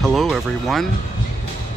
Hello everyone.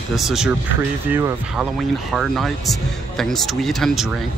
This is your preview of Halloween Horror Nights, things to eat and drink.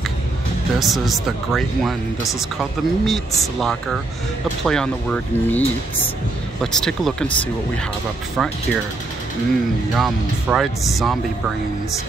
This is the great one. This is called the Meetz Locker, a play on the word meats. Let's take a look and see what we have up front here. Mmm, yum, fried zombie brains.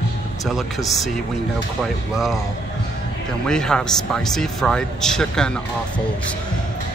A delicacy we know quite well. Then we have spicy fried chicken offals,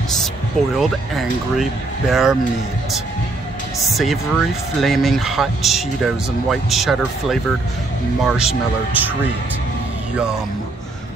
spoiled angry bear meat, savory flaming hot Cheetos and white cheddar flavored marshmallow treat. Yum.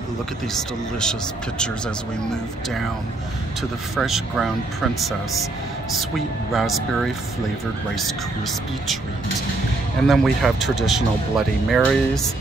Look at these delicious pictures as we move down to the fresh ground princess sweet raspberry flavored Rice Krispie treat. And then we have traditional Bloody Marys,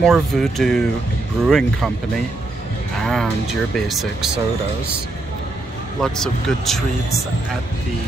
more Voodoo Brewing Company, and your basic sodas. Lots of good treats at the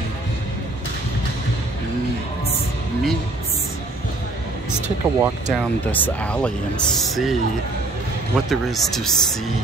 meats. Let's take a walk down this alley and see what there is to see.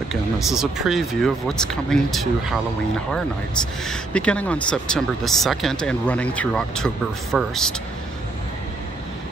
Again, this is a preview of what's coming to Halloween Horror Nights, beginning on September the 2nd and running through October 1st.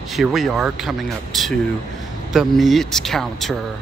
Here we are coming up to the meat counter.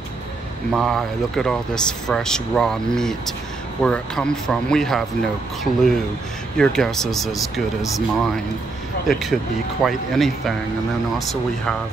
My, look at all this fresh raw meat. Where it come from, we have no clue. Your guess is as good as mine. It could be quite anything. And then also we have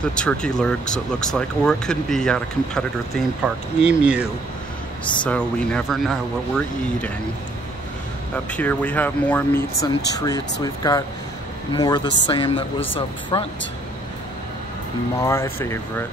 the turkey legs, it looks like, or it could be at a competitor theme park, Emu. So we never know what we're eating. Up here we have more meats and treats. We've got more the same that was up front. My favorite,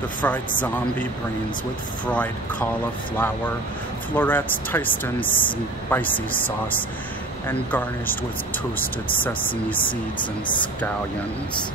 the fried zombie brains with fried cauliflower, Florets Tyston spicy sauce, and garnished with toasted sesame seeds and scallions.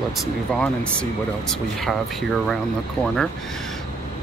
Let's move on and see what else we have here around the corner.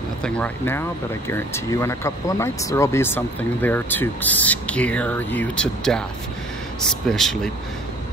Nothing right now, but I guarantee you in a couple of nights there'll be something there to scare you to death, especially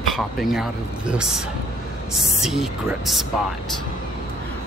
popping out of this secret spot.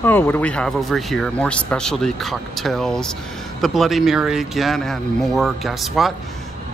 Oh, what do we have over here? More specialty cocktails, the Bloody Mary again, and more, guess what?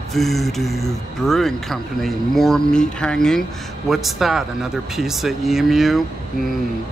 Voodoo Brewing Company, more meat hanging. What's that, another piece of emu? Hmm,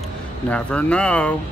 never know.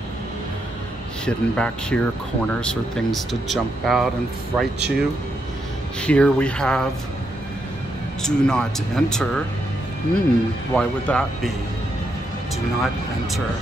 Hidden back here, corners for things to jump out and fright you. Here we have do not enter. Hmm, why would that be? Do not enter.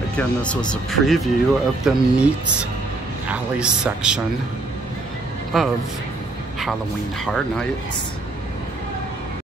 Again, this was a preview of the meats alley section of Halloween Horror Nights.